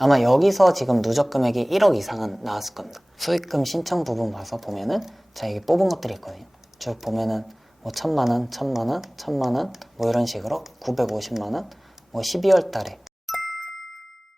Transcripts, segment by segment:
아마 여기서 지금 누적 금액이 1억 이상은 나왔을 겁니다. 수익금 신청 부분 봐서 보면은 자 여기 뽑은 것들이 있거든요. 쭉 보면은 뭐 천만 원, 천만 원, 천만 원, 뭐 이런 식으로 950만 원, 뭐 12월 달에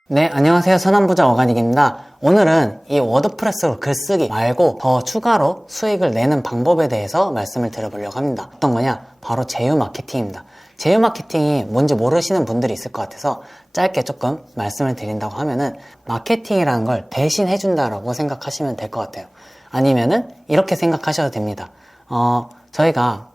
네, 안녕하세요. 선한부자 어가닉입니다. 오늘은 이 워드프레스로 글쓰기 말고 더 추가로 수익을 내는 방법에 대해서 말씀을 드려보려고 합니다. 어떤 거냐? 바로 제휴 마케팅입니다. 제휴 마케팅이 뭔지 모르시는 분들이 있을 것 같아서 짧게 조금 말씀을 드린다고 하면은 마케팅이라는 걸 대신 해 준다라고 생각하시면 될 것 같아요. 아니면은 이렇게 생각하셔도 됩니다. 어, 저희가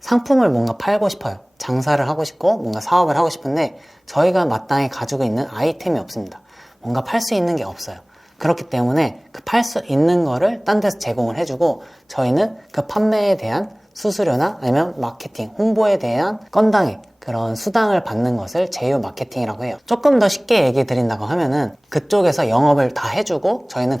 상품을 뭔가 팔고 싶어요. 장사를 하고 싶고 뭔가 사업을 하고 싶은데 저희가 마땅히 가지고 있는 아이템이 없습니다. 뭔가 팔 수 있는 게 없어요. 그렇기 때문에 그 팔 수 있는 거를 딴 데서 제공을 해주고 저희는 그 판매에 대한 수수료나 아니면 마케팅, 홍보에 대한 건당의 그런 수당을 받는 것을 제휴 마케팅이라고 해요. 조금 더 쉽게 얘기 드린다고 하면은 그쪽에서 영업을 다 해주고 저희는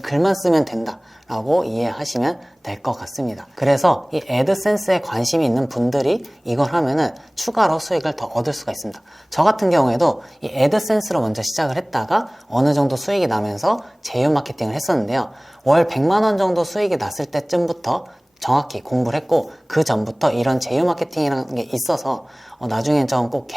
글만 쓰면 된다. 라고 이해하시면 될 것 같습니다. 그래서 이 애드센스에 관심이 있는 분들이 이걸 하면은 추가로 수익을 더 얻을 수가 있습니다. 저 같은 경우에도 이 애드센스로 먼저 시작을 했다가 어느 정도 수익이 나면서 제휴 마케팅을 했었는데요. 월 100만 원 정도 수익이 났을 때쯤부터 정확히 공부를 했고 그 전부터 이런 제휴 마케팅이라는 게 있어서 어, 나중엔 좀꼭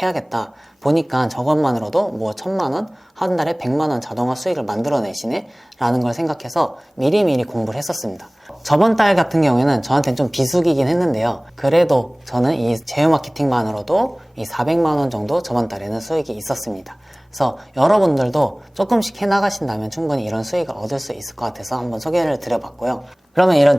해야겠다. 보니까 저것만으로도 뭐 천만 원 한 달에 백만 원 자동화 수익을 만들어내시네? 라는 걸 생각해서 미리미리 공부를 했었습니다. 저번 달 같은 경우에는 저한테는 좀 비수기긴 했는데요. 그래도 저는 이 제휴 마케팅만으로도 이 400만 원 정도 저번 달에는 수익이 있었습니다. 그래서 여러분들도 조금씩 해나가신다면 충분히 이런 수익을 얻을 수 있을 것 같아서 한번 소개를 드려봤고요. 그러면 이런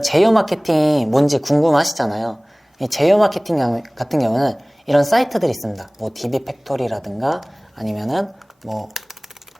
제휴 마케팅이 뭔지 궁금하시잖아요. 이 제휴 마케팅 경- 같은 경우는 이런 사이트들이 있습니다. 뭐 DB 팩토리라든가 아니면은 뭐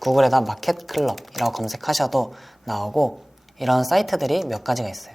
구글에다 마켓 클럽이라고 검색하셔도 나오고 이런 사이트들이 몇 가지가 있어요.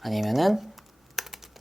아니면은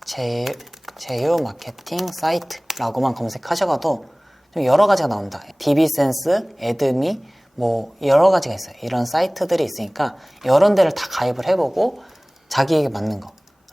제휴, 마케팅 사이트라고만 검색하셔도 좀 여러 가지가 나옵니다. DB센스, 에드미, 뭐 여러 가지가 있어요. 이런 사이트들이 있으니까 여러 데를 다 가입을 해보고 자기에게 맞는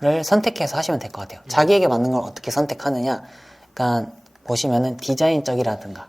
거를 선택해서 하시면 될 것 같아요. 자기에게 맞는 걸 어떻게 선택하느냐? 그러니까 보시면은 디자인적이라든가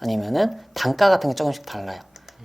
아니면은 단가 같은 게 조금씩 달라요.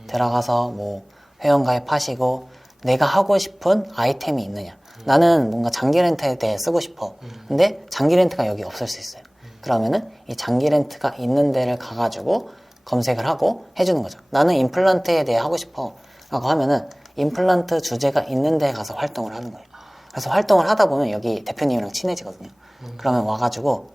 들어가서 뭐 회원 가입 하시고 내가 하고 싶은 아이템이 있느냐. 나는 뭔가 장기 렌트에 대해 쓰고 싶어. 근데 장기 렌트가 여기 없을 수 있어요. 그러면은 이 장기 렌트가 있는 데를 가가지고 검색을 하고 해주는 거죠. 나는 임플란트에 대해 하고 싶어. 라고 하면은 임플란트 주제가 있는 데 가서 활동을 하는 거예요. 그래서 활동을 하다 보면 여기 대표님이랑 친해지거든요. 그러면 와가지고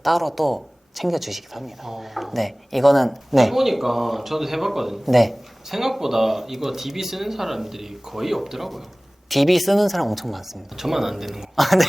따로 또 챙겨주시기도 합니다. 어, 네, 이거는, 네, 해보니까 저도 해봤거든요. 네. 생각보다 이거 DB 쓰는 사람들이 거의 없더라고요. DB 쓰는 사람 엄청 많습니다. 저만 안 되는 거. 아, 네.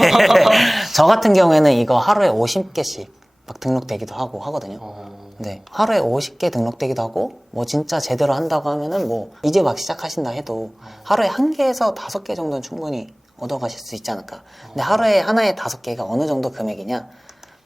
저 같은 경우에는 이거 하루에 50개씩 막 등록되기도 하고 하거든요. 어, 네. 하루에 50개 등록되기도 하고, 뭐 진짜 제대로 한다고 하면은 뭐, 이제 막 시작하신다 해도 하루에 한 개에서 다섯 개 정도는 충분히 얻어가실 수 있지 않을까. 근데 하루에 하나에 다섯 개가 어느 정도 금액이냐?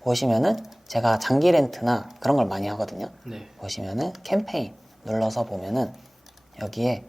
보시면은 제가 장기 렌트나 그런 걸 많이 하거든요. 네. 보시면은 캠페인 눌러서 보면은 여기에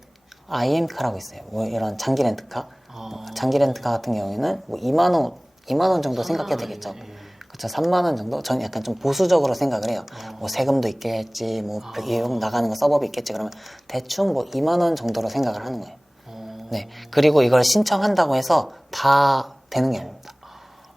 IM카라고 있어요. 뭐 이런 장기 렌트카. 아. 장기 렌트카 같은 경우에는 뭐 2만 원, 2만 원 정도 생각해도 되겠죠. 예. 그렇죠. 3만 원 정도? 저는 약간 좀 보수적으로 생각을 해요. 뭐 세금도 있겠지, 뭐 비용 나가는 거 서버비 있겠지. 그러면 대충 뭐 2만 원 정도로 생각을 하는 거예요. 어, 네. 그리고 이걸 신청한다고 해서 다 되는 게 아닙니다.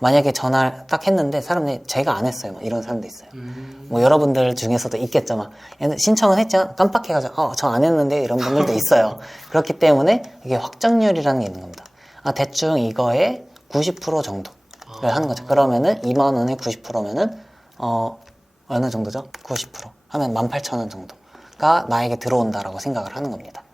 만약에 전화를 딱 했는데 사람들이 제가 안 했어요. 막 이런 사람도 있어요. 음, 뭐 여러분들 중에서도 있겠죠. 막 얘는 신청은 했죠. 깜빡해가지고 어, 저 안 했는데 이런 분들도 있어요. 그렇기 때문에 이게 확정률이라는 게 있는 겁니다. 아 대충 이거에 90% 정도를 하는 거죠. 그러면은 2만 원에 90%면은 어 어느 정도죠? 90% 하면 18,000원 정도가 나에게 들어온다라고 생각을 하는 겁니다.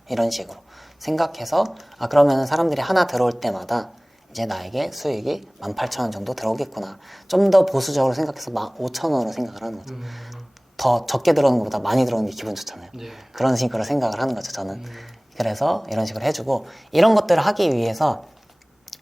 이런 식으로 생각해서 아 그러면은 사람들이 하나 들어올 때마다 이제 나에게 수익이 18,000원 정도 들어오겠구나. 좀 더 보수적으로 생각해서 15,000원으로 생각을 하는 거죠. 음, 더 적게 들어오는 것보다 많이 들어오는 게 기분 좋잖아요. 네. 그런 식으로 생각을 하는 거죠, 저는. 그래서 이런 식으로 해주고, 이런 것들을 하기 위해서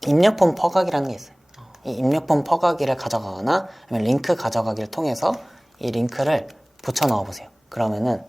입력폼 퍼가기라는 게 있어요. 이 입력폼 퍼가기를 가져가거나, 아니면 링크 가져가기를 통해서 이 링크를 붙여 넣어 보세요. 그러면은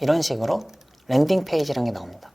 이런 식으로 랜딩 페이지라는 게 나옵니다.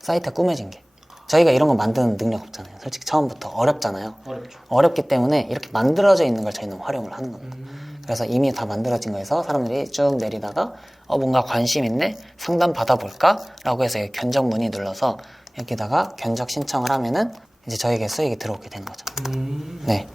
사이트 꾸며진 게. 저희가 이런 거 만드는 능력 없잖아요. 솔직히 처음부터 어렵잖아요. 어렵죠. 어렵기 때문에 이렇게 만들어져 있는 걸 저희는 활용을 하는 겁니다. 음, 그래서 이미 다 만들어진 거에서 사람들이 쭉 내리다가 어 뭔가 관심 있네 상담 받아볼까라고 해서 이 견적 문의 눌러서 여기다가 견적 신청을 하면은 이제 저에게 수익이 들어오게 되는 거죠. 음, 네.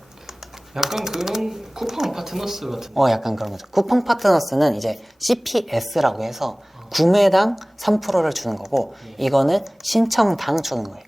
약간 그런 쿠팡 파트너스 같은. 어, 약간 그런 거죠. 쿠팡 파트너스는 이제 CPS라고 해서 구매당 3%를 주는 거고, 이거는 신청당 주는 거예요.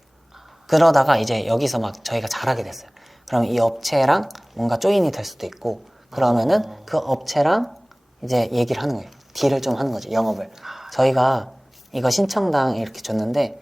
그러다가 이제 여기서 막 저희가 잘하게 됐어요. 그럼 이 업체랑 뭔가 조인이 될 수도 있고, 그러면은 그 업체랑 이제 얘기를 하는 거예요. 딜을 좀 하는 거죠, 영업을. 저희가 이거 신청당 이렇게 줬는데,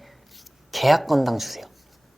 계약 건당 주세요.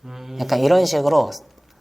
음, 약간 이런 식으로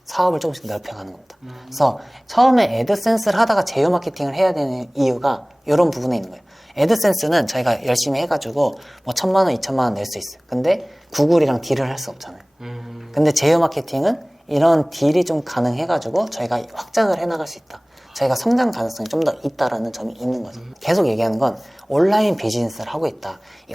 사업을 조금씩 넓혀가는 겁니다. 그래서 처음에 애드센스를 하다가 제휴 마케팅을 해야 되는 이유가 이런 부분에 있는 거예요. 애드센스는 저희가 열심히 해가지고 뭐 천만 원, 이천만 원 낼 수 있어요. 근데 구글이랑 딜을 할 수 없잖아요. 음, 근데 제휴 마케팅은 이런 딜이 좀 가능해가지고 저희가 확장을 해나갈 수 있다. 저희가 성장 가능성이 좀 더 있다라는 점이 있는 거죠. 계속 얘기하는 건 온라인 비즈니스를 하고 있다. 이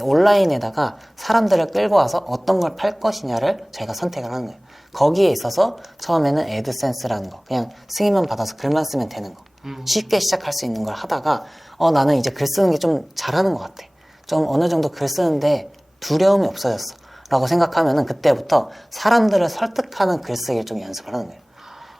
온라인에다가 사람들을 끌고 와서 어떤 걸 팔 것이냐를 저희가 선택을 하는 거예요. 거기에 있어서 처음에는 애드센스라는 거, 그냥 승인만 받아서 글만 쓰면 되는 거. 쉽게 시작할 수 있는 걸 하다가 어 나는 이제 글 쓰는 게 좀 잘하는 것 같아. 좀 어느 정도 글 쓰는데 두려움이 없어졌어. 라고 생각하면은 그때부터 사람들을 설득하는 글쓰기를 좀 연습을 하는 거예요.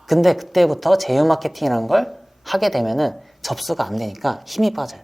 근데 그때부터 제휴 마케팅이라는 걸 하게 되면은 접수가 안 되니까 힘이 빠져요.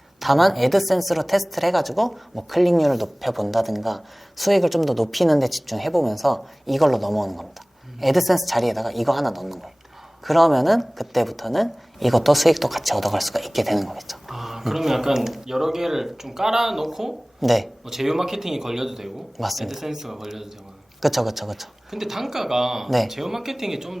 다만 애드센스로 테스트를 해가지고 뭐 클릭률을 높여본다든가 수익을 좀 더 높이는 데 집중해보면서 이걸로 넘어오는 겁니다. 애드센스 자리에다가 이거 하나 넣는 거예요. 그러면은 그때부터는 이것도 수익도 같이 얻어갈 수가 있게 되는 거겠죠. 아, 그러면 약간 여러 개를 좀 깔아놓고 네, 뭐 제휴 마케팅이 걸려도 되고, 맞습니다. 애드센스가 걸려도 되고. 그쵸, 그쵸, 그쵸. 근데 단가가 네. 제휴 마케팅이 좀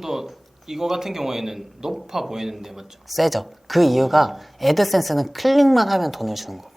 더 이거 같은 경우에는 높아 보이는데 맞죠? 세죠. 그 이유가 애드센스는 클릭만 하면 돈을 주는 거고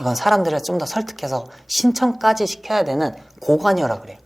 이건 사람들을 좀 더 설득해서 신청까지 시켜야 되는 고관여라 그래요.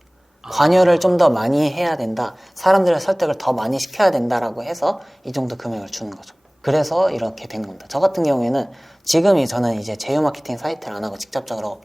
관여를 좀 더 많이 해야 된다. 사람들의 설득을 더 많이 시켜야 된다라고 해서 이 정도 금액을 주는 거죠. 그래서 이렇게 되는 겁니다. 저 같은 경우에는 지금이 저는 이제 제휴 마케팅 사이트를 안 하고 직접적으로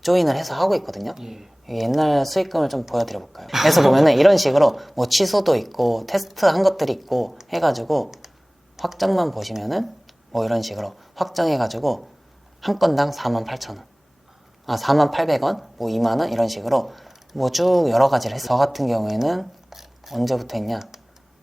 조인을 해서 하고 있거든요. 예. 옛날 수익금을 좀 보여드려 볼까요? 그래서 보면은 이런 식으로 뭐 취소도 있고 테스트 한 것들이 있고 해가지고 확정만 보시면은 뭐 이런 식으로 확정해가지고 한 건당 4만 8천 원, 아 4만 800원, 뭐 2만 원 이런 식으로 뭐 쭉 여러 가지를 해서 저 같은 경우에는 언제부터 했냐?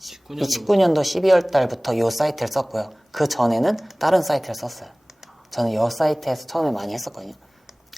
19년도 19년도 12월 달부터 이 사이트를 썼고요. 그 전에는 다른 사이트를 썼어요. 저는 이 사이트에서 처음에 많이 했었거든요.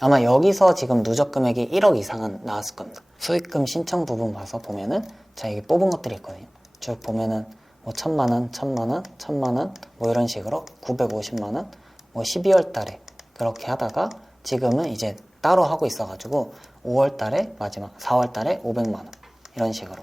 아마 여기서 지금 누적 금액이 1억 이상은 나왔을 겁니다. 수익금 신청 부분 봐서 보면은 제가 이게 뽑은 것들이 있거든요. 쭉 보면은 뭐 천만 원, 천만 원, 천만 원, 뭐 이런 식으로 950만 원, 뭐 12월 달에 그렇게 하다가 지금은 이제 따로 하고 있어가지고 5월 달에 마지막 4월 달에 500만 원 이런 식으로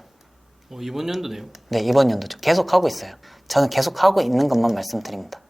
어, 이번 연도네요. 네, 이번 연도죠. 계속 하고 있어요. 저는 계속 하고 있는 것만 말씀드립니다.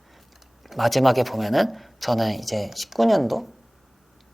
마지막에 보면은 저는 이제 19년도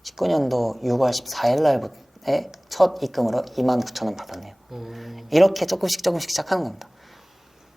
19년도 6월 14일 날에 첫 입금으로 2만 9천 원 받았네요. 어, 이렇게 조금씩 조금씩 시작하는 겁니다.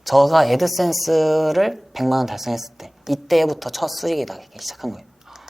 저가 애드센스를 100만 원 달성했을 때 이때부터 첫 수익이 나기 시작한 거예요.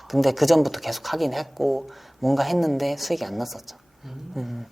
근데 그 전부터 계속 하긴 했고 뭔가 했는데 수익이 안 났었죠. 음,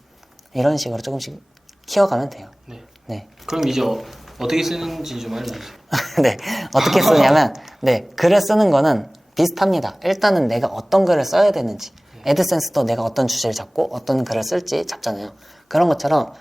이런 식으로 조금씩 키워가면 돼요. 네. 네. 그럼 이제 어, 어떻게 쓰는지 좀 알려주세요. 네. 어떻게 쓰냐면, 네. 글을 쓰는 거는 비슷합니다. 일단은 내가 어떤 글을 써야 되는지. 애드센스도 내가 어떤 주제를 잡고 어떤 글을 쓸지 잡잖아요. 그런 것처럼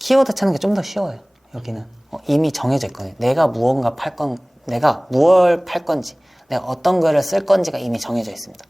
키워드 찾는 게 좀 더 쉬워요. 여기는. 어, 이미 정해져 있거든요. 내가 무언가 팔 건, 내가 무얼 팔 건지, 내가 어떤 글을 쓸 건지가 이미 정해져 있습니다.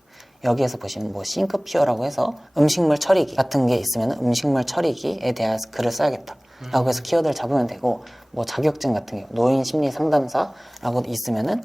여기에서 보시면 뭐 싱크피어라고 해서 음식물 처리기 같은 게 있으면 음식물 처리기에 대해서 글을 써야겠다. 라고 해서 키워드를 잡으면 되고 뭐 자격증 같은 경우 노인 심리 상담사라고 있으면은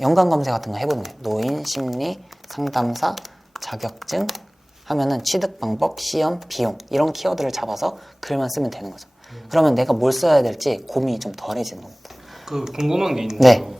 연관 검색 같은 거 해보는 거예요. 노인 심리 상담사 자격증 하면은 취득 방법, 시험, 비용 이런 키워드를 잡아서 글만 쓰면 되는 거죠. 그러면 내가 뭘 써야 될지 고민이 좀 덜해지는 겁니다. 그 궁금한 게 있는데 네.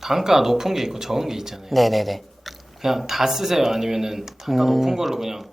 단가 높은 게 있고 적은 게 있잖아요. 네네네. 그냥 다 쓰세요? 아니면은 단가 음. 높은 걸로 그냥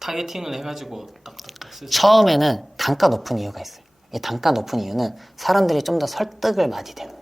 타겟팅을 해가지고 딱딱딱 쓰세요? 처음에는 단가 높은 이유가 있어요. 이 단가 높은 이유는 사람들이 좀 더 설득을 많이 되는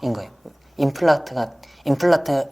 거인 거예요. 임플란트가 임플란트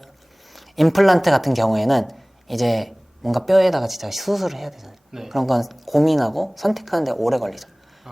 임플란트 같은 경우에는 이제 뭔가 뼈에다가 진짜 수술을 해야 되잖아요. 네. 그런 건 고민하고 선택하는데 오래 걸리죠.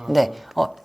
근데 어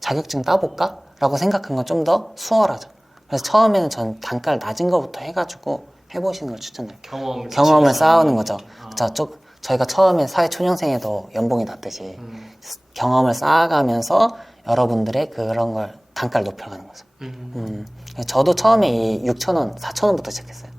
자격증 따볼까? 라고 생각한 건 좀 더 수월하죠. 그래서 처음에는 전 단가를 낮은 거부터 해가지고 해보시는 걸 추천드려요. 경험을 경험을 쌓아오는 거죠. 아. 자, 쪽 저희가 처음에 사회 초년생에도 연봉이 낮듯이 음. 경험을 쌓아가면서 여러분들의 그런 걸 단가를 높여가는 거죠. 음. 음, 저도 처음에 이 6,000원, 4,000원부터 시작했어요.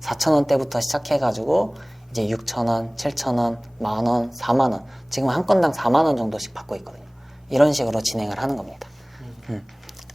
4,000원 때부터 시작해가지고 이제 6,000원, 7,000원, 만 원, 4만 원. 지금 한 건당 4만 원 정도씩 받고 있거든요. 이런 식으로 진행을 하는 겁니다. 음.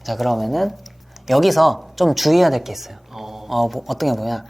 자, 그러면은 여기서 좀 주의해야 될 게 있어요. 어. 어, 뭐, 어떤 게 뭐냐.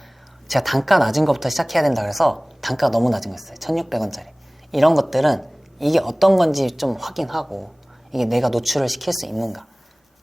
제가 단가 낮은 것부터 시작해야 된다 그래서 단가 너무 낮은 거 있어요. 1600원짜리. 이런 것들은 이게 어떤 건지 좀 확인하고 이게 내가 노출을 시킬 수 있는가.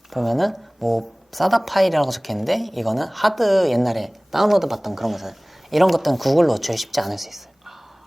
그러면은 뭐 사다 파일이라고 적혀 있는데 이거는 하드 옛날에 다운로드 받던 그런 거잖아요. 이런 것들은 구글 노출이 쉽지 않을 수 있어요.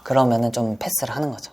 그러면은 좀 패스를 하는 거죠.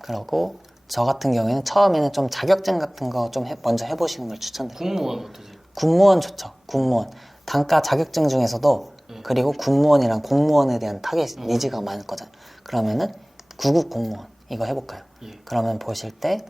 그러고 저 같은 경우에는 처음에는 좀 자격증 같은 거 좀 먼저 해보시는 걸 추천드려요. 공무원 어떠세요? 군무원 좋죠. 군무원. 단가 자격증 중에서도 네. 그리고 군무원이랑 공무원에 대한 타겟 니즈가 많을 거잖아요. 그러면은 구급 공무원 이거 해볼까요? 예. 그러면 보실 때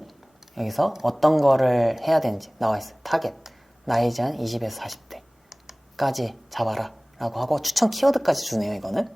여기서 어떤 거를 해야 되는지 나와 있어요. 타겟 나이 제한 20에서 40대까지 잡아라 라고 하고 추천 키워드까지 주네요. 이거는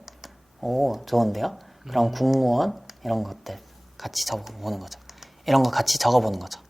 오 좋은데요. 그럼 군무원 이런 것들 같이 적어보는 거죠. 이런 거 같이 적어보는 거죠.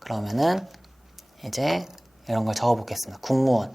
그러면은 이제 이런 걸 적어보겠습니다. 군무원.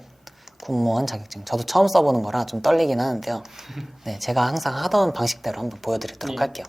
군무원 자격증. 저도 처음 써보는 거라 좀 떨리긴 하는데요. 네, 제가 항상 하던 방식대로 한번 보여드리도록 네. 할게요.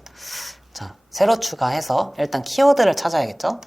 자, 새로 추가해서 일단 키워드를 찾아야겠죠?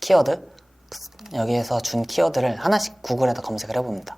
키워드. 여기에서 준 키워드를 하나씩 구글에다 검색을 해봅니다.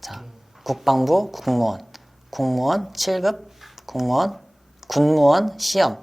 자, 국방부 국무원, 국무원 7급, 국무원, 군무원 시험,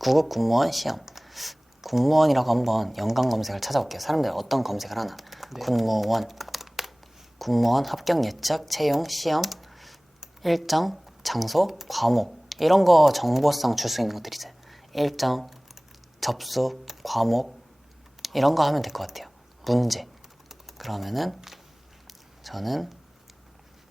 9급 군무원 시험. 군무원이라고 한번 연관 검색을 찾아볼게요. 사람들이 어떤 검색을 하나. 네. 군무원, 군무원 합격 예측, 채용, 시험, 일정, 장소, 과목 이런 거 정보성 줄 수 있는 것들이죠. 일정, 접수, 과목 이런 거 하면 될 것 같아요. 문제. 그러면은 저는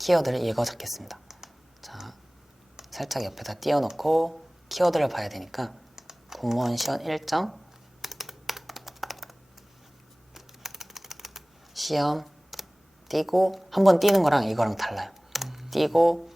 키워드를 읽어 적겠습니다. 자, 살짝 옆에다 띄워놓고 키워드를 봐야 되니까 공무원 시험 일정 시험 띄고 한번 띄는 거랑 이거랑 달라요. 띄고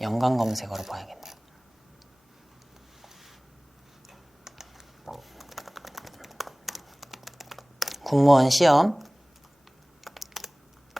연관 검색어로 봐야겠네요. 공무원 시험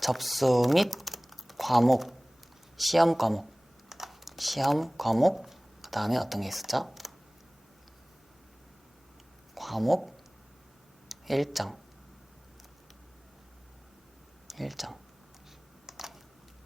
접수 및 과목 시험 과목 시험 과목 그 다음에 어떤 게 있었죠? 과목 일정 일정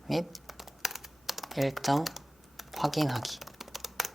및 일정 확인하기.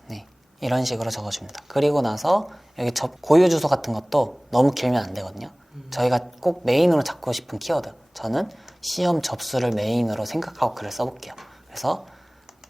네 이런 식으로 적어줍니다. 그리고 나서 여기 접 고유 주소 같은 것도 너무 길면 안 되거든요. 저희가 꼭 메인으로 잡고 싶은 키워드. 저는 시험 접수를 메인으로 생각하고 글을 써볼게요. 그래서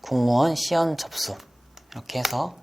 공무원 시험 접수. 이렇게 해서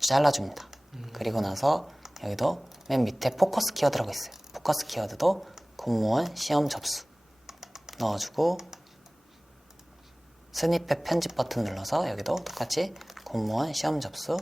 잘라줍니다. 그리고 나서 여기도 맨 밑에 포커스 키워드라고 있어요. 포커스 키워드도 공무원 시험 접수 넣어주고 스니펫 편집 버튼 눌러서 여기도 똑같이 공무원 시험 접수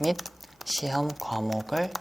및 시험 과목을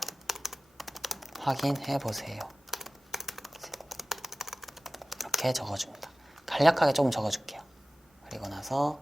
확인해 보세요. 이렇게 적어줍니다. 간략하게 조금 적어줄게요. 그리고 나서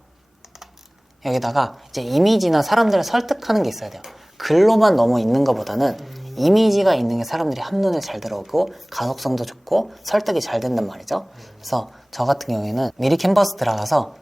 여기다가 이제 이미지나 사람들을 설득하는 게 있어야 돼요. 글로만 너무 있는 것보다는 이미지가 있는 게 사람들이 한눈에 잘 들어오고 가독성도 좋고 설득이 잘 된단 말이죠. 그래서 저 같은 경우에는 미리 캔버스 들어가서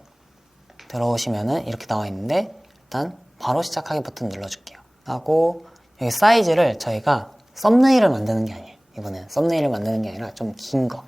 들어오시면은 이렇게 나와 있는데 일단 바로 시작하기 버튼 눌러줄게요. 하고 여기 사이즈를 저희가 썸네일을 만드는 게 아니에요. 이번엔 썸네일을 만드는 게 아니라 좀 긴 거.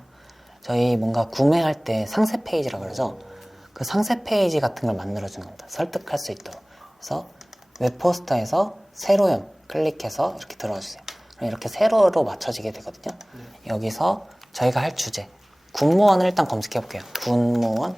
저희 뭔가 구매할 때 상세 페이지라고 그러죠. 그 상세 페이지 같은 걸 만들어주는 겁니다. 설득할 수 있도록. 그래서 웹포스터에서 세로형 클릭해서 이렇게 들어와주세요. 그럼 이렇게 세로로 맞춰지게 되거든요. 여기서 저희가 할 주제. 군무원을 일단 검색해 볼게요. 군무원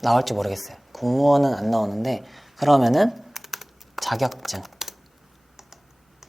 나올지 모르겠어요. 군무원은 안 나오는데 그러면은 자격증.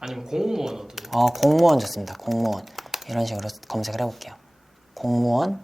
아니면 공무원 어떠세요? 어, 공무원 좋습니다. 공무원. 이런 식으로 검색을 해볼게요. 공무원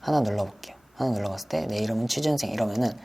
하나 눌러볼게요. 하나 눌러봤을 때 내 이름은 취준생 이러면은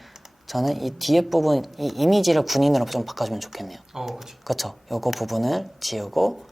저는 이 뒤에 부분, 이 이미지를 군인으로 좀 바꿔주면 좋겠네요. 어 그렇죠. 그쵸? 요거 부분을 지우고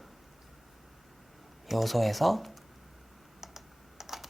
요소에서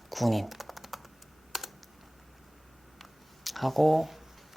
군인 하고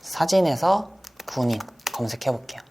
사진에서 군인 검색해 볼게요.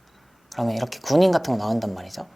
그러면 이렇게 군인 같은 거 나온단 말이죠.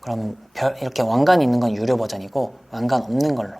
그러면 별 이렇게 왕관 있는 건 유료 버전이고 왕관 없는 걸로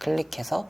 클릭해서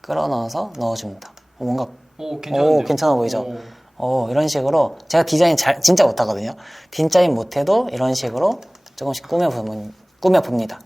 끌어 넣어서 넣어줍니다. 어, 뭔가 오 괜찮은데요? 오, 괜찮아 보이죠? 오. 어, 이런 식으로 제가 디자인 잘 진짜 못하거든요. 디자인 못해도 이런 식으로 조금씩 꾸며 보면 꾸며 봅니다.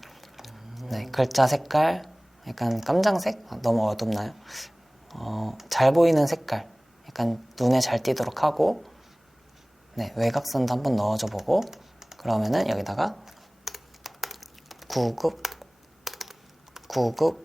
네, 글자 색깔 약간 깜장색 아, 너무 어둡나요? 어, 잘 보이는 색깔 약간 눈에 잘 띄도록 하고 네, 외곽선도 한번 넣어줘 보고 그러면은 여기다가 9급 9급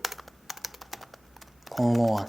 공무원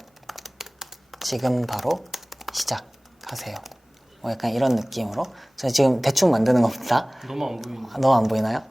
지금 바로 시작하세요. 뭐 약간 이런 느낌으로 저 지금 대충 만드는 겁니다. 너무 안 보이는데 아, 너무 안 보이나요?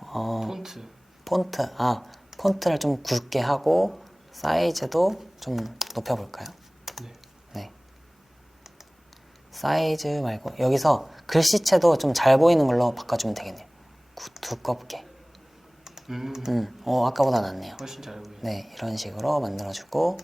어, 폰트 폰트 아 폰트를 좀 굵게 하고 사이즈도 좀 높여볼까요? 네. 네. 사이즈 말고 여기서 글씨체도 좀 잘 보이는 걸로 바꿔주면 되겠네요. 구- 두껍게. 음 음, 어 아까보다 낫네요. 훨씬 잘 보이네 네, 이런 식으로 만들어주고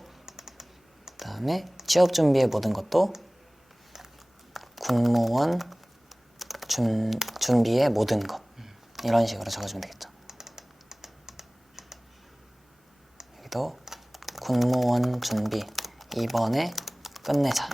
그 다음에 취업 준비의 모든 것도 군무원 준, 준비의 모든 것 이런 식으로 적어주면 되겠죠. 여기도 군무원 준비 이번에 끝내자.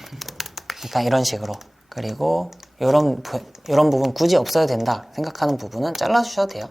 그러니까 이런 식으로 그리고 이런 부, 이런 부분 굳이 없어야 된다 생각하는 부분은 잘라주셔도 돼요.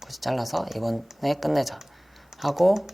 굳이 잘라서 이번에 끝내자 하고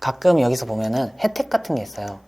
가끔 여기서 보면은 혜택 같은 게 있어요.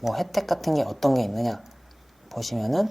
뭐 혜택 같은 게 어떤 게 있느냐 보시면은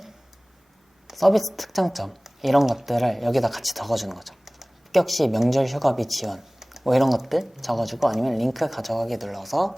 서비스 특장점 이런 것들을 여기다 같이 적어주는 거죠. 합격 시 명절 휴가비 지원 뭐 이런 것들 적어주고 아니면 링크 가져가기 눌러서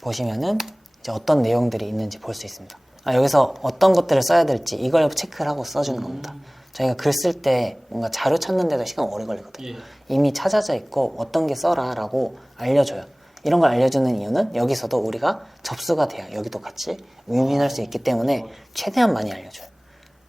보시면은 이제 어떤 내용들이 있는지 볼 수 있습니다. 아, 여기서 어떤 것들을 써야 될지 이걸 체크를 하고 써주는 겁니다. 저희가 글 쓸 때 뭔가 자료 찾는데도 시간 오래 걸리거든요. 예. 이미 찾아져 있고 어떤 게 써라라고 알려줘요. 이런 걸 알려주는 이유는 여기서도 우리가 접수가 돼야 여기도 같이 윈윈할 수 있기 때문에 최대한 많이 알려줘요.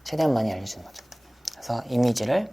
최대한 많이 알려주는 거죠. 그래서 이미지를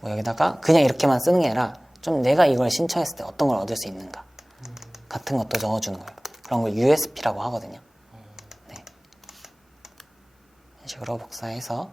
뭐 여기다가 그냥 이렇게만 쓰는 게 아니라 좀 내가 이걸 신청했을 때 어떤 걸 얻을 수 있는가 같은 것도 적어주는 거예요. 그런 걸 USP라고 하거든요. 네. 이런 식으로 복사해서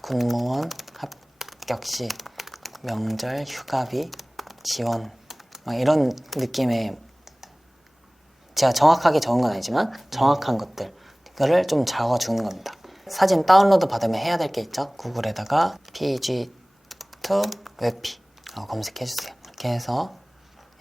군무원 합격 시 명절 휴가비 지원 막 이런 느낌의 제가 정확하게 적은 건 아니지만 정확한 것들 그거를 좀 적어주는 겁니다. 사진 다운로드 받으면 해야 될 게 있죠. 구글에다가 pg2 웹피 라고 검색해 주세요. 이렇게 해서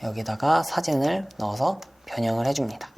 여기다가 사진을 넣어서 변형을 해줍니다.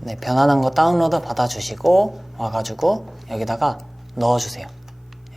네, 변환한 거 다운로드 받아주시고 와가지고 여기다가 넣어주세요.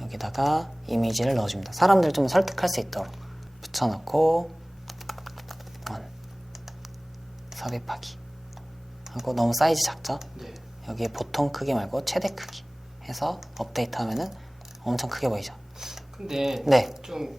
여기다가 이미지를 넣어줍니다. 사람들 좀 설득할 수 있도록 붙여놓고 원 삽입하기 하고 너무 사이즈 작죠? 네. 여기 보통 크기 말고 최대 크기 해서 업데이트 하면은 엄청 크게 보이죠? 근데 네, 좀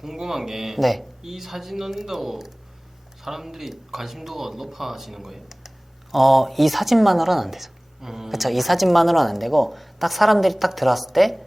궁금한 게 이 네. 사진 넣는다고 사람들이 관심도가 높아지는 거예요? 어, 이 사진만으로는 안 되죠. 음, 그쵸. 이 사진만으로는 안 되고, 딱 사람들이 딱 들어왔을 때,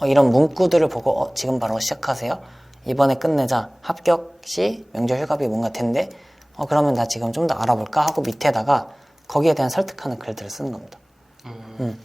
어, 이런 문구들을 보고, 어, 지금 바로 시작하세요. 이번에 끝내자. 합격 시 명절 휴가비 뭔가 된대. 어, 그러면 나 지금 좀 더 알아볼까? 하고 밑에다가 거기에 대한 설득하는 글들을 쓰는 겁니다. 음, 음.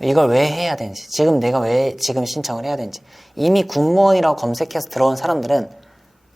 이걸 왜 해야 되는지, 지금 내가 왜 지금 신청을 해야 되는지. 이미 군무원이라고 검색해서 들어온 사람들은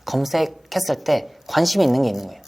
검색했을 때 관심이 있는 게 있는 거예요.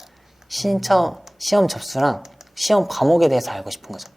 신청, 시험 접수랑 시험 과목에 대해서 알고 싶은 거죠.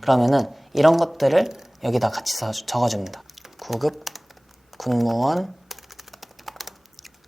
그러면은 이런 것들을 여기다 같이 써- 적어줍니다. 9급 군무원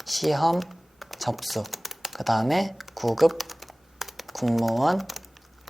시험 접수. 그 다음에 9급 군무원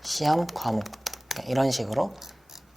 시험 과목. 그러니까 이런 식으로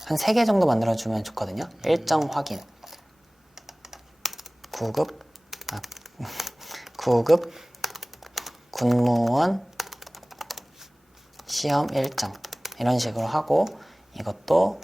한 3개 정도 만들어주면 좋거든요. 일정 확인. 9급, 아, 9급 군무원 시험 일정. 이런 식으로 하고 이것도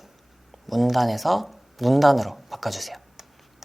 문단에서 문단으로 바꿔주세요.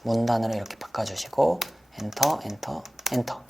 문단으로 이렇게 바꿔주시고 엔터, 엔터, 엔터.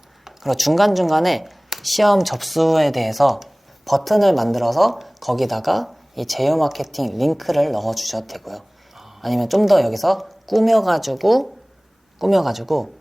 그리고 중간중간에 시험 접수에 대해서 버튼을 만들어서 거기다가 이 제휴 마케팅 링크를 넣어 주셔도 되고요. 아니면 좀 더 여기서 꾸며가지고 꾸며가지고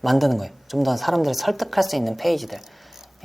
만드는 거예요. 좀 더 사람들이 설득할 수 있는 페이지들.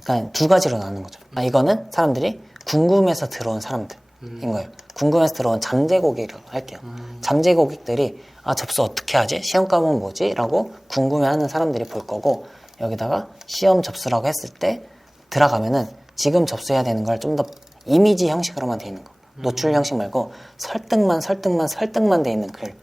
그러니까 두 가지로 나누는 거죠. 아, 이거는 사람들이 궁금해서 들어온 사람들 인 거예요. 궁금해서 들어온 잠재 고객이라고 할게요. 잠재 고객들이 아 접수 어떻게 하지? 시험 과목은 뭐지? 라고 궁금해하는 사람들이 볼 거고 여기다가 시험 접수라고 했을 때 들어가면은 지금 접수해야 되는 걸 좀 더 이미지 형식으로만 돼 있는 거. 노출 형식 말고 설득만 설득만 설득만 돼 있는 글을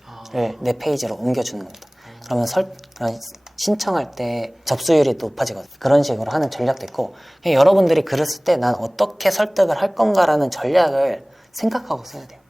내 페이지로 옮겨주는 겁니다. 그러면 설, 그런 신청할 때 접수율이 높아지거든요. 그런 식으로 하는 전략도 있고 그냥 여러분들이 글을 쓸 때 난 어떻게 설득을 할 건가라는 전략을 생각하고 써야 돼요.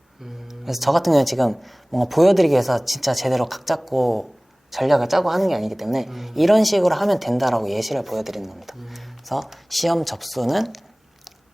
그래서 저 같은 경우는 지금 뭔가 보여드리기 위해서 진짜 제대로 각 잡고 전략을 짜고 하는 게 아니기 때문에 이런 식으로 하면 된다라고 예시를 보여드리는 겁니다. 그래서 시험 접수는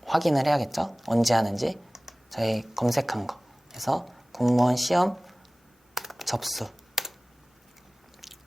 확인을 해야겠죠. 언제 하는지 저희 검색한 거. 그래서 공무원 시험 접수,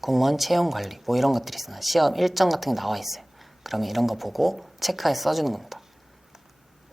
공무원 채용 관리 뭐 이런 것들이 있어요. 시험 일정 같은 게 나와 있어요. 그러면 이런 거 보고 체크해서 써주는 겁니다.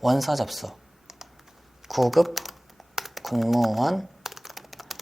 원서 접수, 구급 군무원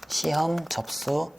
시험 접수를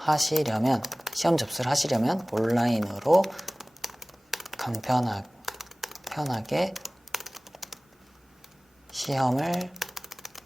하시려면 시험 접수를 하시려면 온라인으로 간편하, 편하게 시험을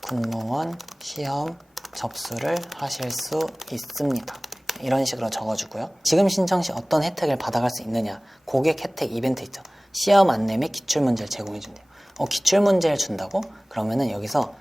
군무원 시험 접수를 하실 수 있습니다. 이런 식으로 적어주고요. 지금 신청 시 어떤 혜택을 받아갈 수 있느냐? 고객 혜택 이벤트 있죠. 시험 안내 및 기출 문제를 제공해 준대요. 어, 기출 문제를 준다고? 그러면은 여기서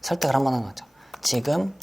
설득을 한번 하는 거죠. 지금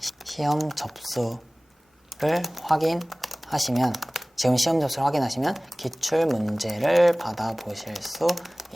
시- 시험 접수를 확인하시면 지금 시험 접수를 확인하시면 기출 문제를 받아보실 수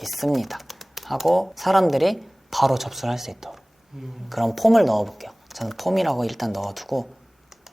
있습니다. 하고 사람들이 바로 접수를 할 수 있도록 그럼 폼을 넣어볼게요. 저는 폼이라고 일단 넣어두고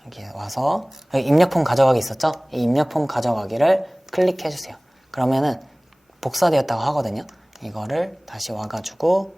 여기 와서 여기 입력폼 가져가기 있었죠? 이 입력폼 가져가기를 클릭해 주세요. 그러면은 복사되었다고 하거든요. 이거를 다시 와가지고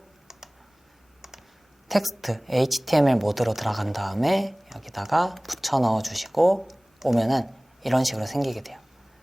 텍스트 HTML 모드로 들어간 다음에 여기다가 붙여 넣어 주시고 오면은 이런 식으로 생기게 돼요.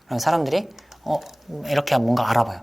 그럼 사람들이 어 이렇게 뭔가 알아봐요.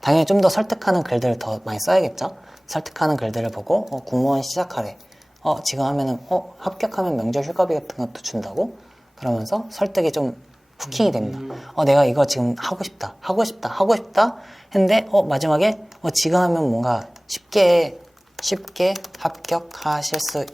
당연히 좀 더 설득하는 글들을 더 많이 써야겠죠. 설득하는 글들을 보고 어, 공무원 시작하래. 어 지금 하면은 어 합격하면 명절 휴가비 같은 것도 준다고 그러면서 설득이 좀 후킹이 됩니다. 어 내가 이거 지금 하고 싶다, 하고 싶다, 하고 싶다 했는데 어 마지막에 어 지금 하면 뭔가 쉽게 쉽게 합격하실 수,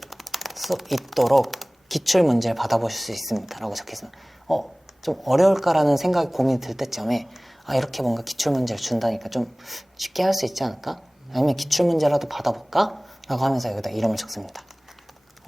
수 있도록 기출 문제를 받아보실 수 있습니다라고 적혀 있습니다. 어, 좀 어려울까라는 생각이 고민이 들 때쯤에 아 이렇게 뭔가 기출 문제를 준다니까 좀 쉽게 할 수 있지 않을까? 아니면 기출 문제라도 받아볼까? 라고 하면서 여기다 이름을 적습니다.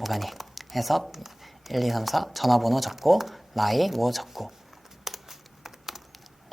오가닉 해서 1, 2, 3, 4 전화번호 적고 나이 뭐 적고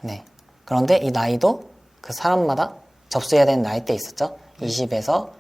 네. 그런데 이 나이도 그 사람마다 접수해야 되는 나이대 있었죠? 20에서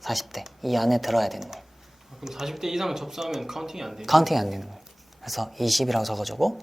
40대 이 안에 들어야 되는 거예요. 아, 그럼 40대 이상을 접수하면 카운팅이 안 돼요? 카운팅이 안 되는 거예요. 그래서 20이라고 적어주고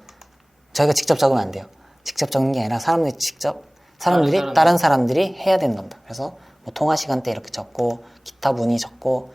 저희가 직접 적으면 안 돼요. 직접 적는 게 아니라 사람들이 직접 사람들이 다른 사람들. 다른 사람들이 해야 되는 겁니다. 그래서 뭐 통화 시간대 이렇게 적고 기타 문의 적고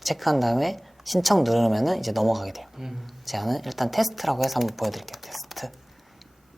체크한 다음에 신청 누르면은 이제 넘어가게 돼요. 음. 제안은 일단 테스트라고 해서 한번 보여드릴게요. 테스트.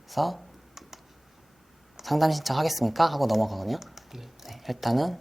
그래서 상담 신청하겠습니까? 하고 넘어가거든요. 네. 네, 일단은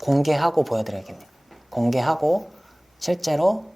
공개하고 보여드려야겠네요. 공개하고 실제로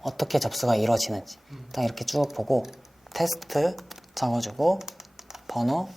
어떻게 접수가 이루어지는지 딱 이렇게 쭉 보고 테스트 적어주고 번호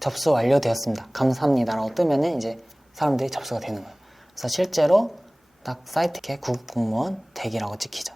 접수 완료되었습니다. 감사합니다라고 뜨면은 이제 사람들이 접수가 되는 거예요. 그래서 실제로 딱 사이트에 구급공무원 대기라고 찍히죠.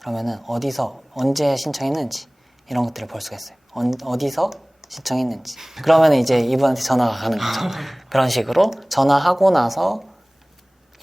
그러면은 어디서 언제 신청했는지 이런 것들을 볼 수가 있어요. 언- 어디서 신청했는지. 그러면 이제 이분한테 전화가 가는 거죠. 그런 식으로 전화하고 나서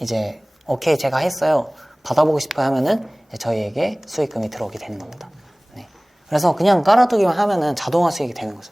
이제 오케이 제가 했어요. 받아보고 싶어요 하면은 저희에게 수익금이 들어오게 되는 겁니다. 네. 그래서 그냥 깔아두기만 하면은 자동화 수익이 되는 거죠.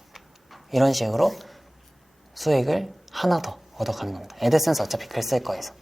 이런 식으로 수익을 하나 더 얻어가는 겁니다. 애드센스 어차피 글 쓸 거에서.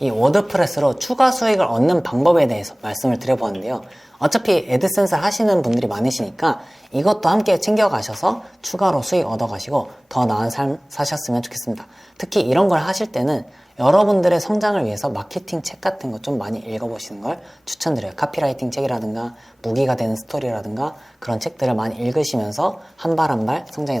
이 워드프레스로 추가 수익을 얻는 방법에 대해서 말씀을 드려보았는데요. 어차피 애드센스 하시는 분들이 많으시니까 이것도 함께 챙겨가셔서 추가로 수익 얻어가시고 더 나은 삶 사셨으면 좋겠습니다. 특히 이런 걸 하실 때는 여러분들의 성장을 위해서 마케팅 책 같은 거좀 많이 읽어보시는 걸 추천드려요. 카피라이팅 책이라든가 무기가 되는 스토리라든가 그런 책들을 많이 읽으시면서 한 발 한 발 성장해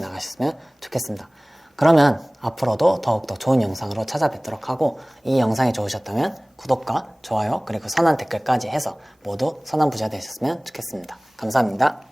나가셨으면 좋겠습니다. 그러면 앞으로도 더욱더 좋은 영상으로 찾아뵙도록 하고 이 영상이 좋으셨다면 구독과 좋아요 그리고 선한 댓글까지 해서 모두 선한 부자 되셨으면 좋겠습니다. 감사합니다.